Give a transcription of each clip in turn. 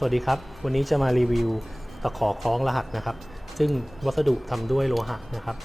สวัสดีครับ วันนี้จะมารีวิวตะขอคล้องรหัสนะครับ ซึ่งวัสดุทำด้วยโลหะนะครับ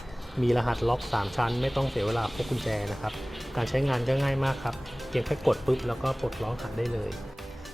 มีรหัสล็อก 3 ชั้น ไม่ต้องเสียเวลาพกกุญแจนะครับ การใช้งานก็ง่ายมากครับ เพียงแค่กดปุ๊บแล้วก็ปลดล็อกหัสได้เลย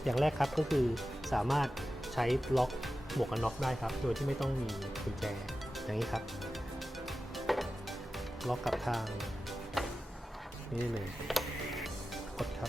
อย่างแรกครับก็คือสามารถใช้ล็อกหมวกกันน็อกได้ครับ โดยที่ไม่ต้องมีกุญแจอย่างนี้ครับ ล็อกกับทางนี่เลยกดครับ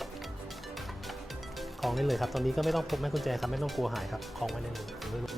คล้องได้เลยครับ ตอนนี้ก็ไม่ต้องพกแม่กุญแจครับ ไม่ต้องกลัวหายครับ คล้องไว้ได้เลย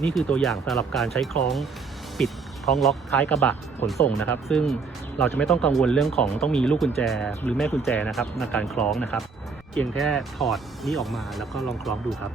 นี่คือตัวอย่างสำหรับการใช้คล้องปิดคล้องล็อกท้ายกระบะขนส่งนะครับ ซึ่งเราจะไม่ต้องกังวลเรื่องของต้องมีลูกกุญแจ หรือแม่กุญแจนะครับในการคล้องนะครับ เพียงแค่ถอดนี่ออกมาแล้วก็ลองคล้องดูครับ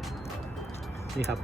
นี่ครับ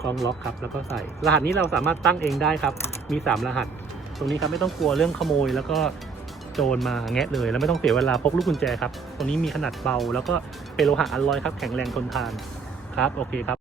คล้องล็อกครับแล้วก็ใส่ รหัสนี้เราสามารถตั้งเองได้ครับ มี 3 รหัส ตรงนี้ครับไม่ต้องกลัวเรื่องขโมย แล้วก็ โจรมาแงะเลยแล้วไม่ต้องเสียเวลาพกลูกกุญแจครับตรงนี้มีขนาดเบาแล้วก็เป็นโลหะอลลอยครับแข็งแรงทนทานครับโอเคครับ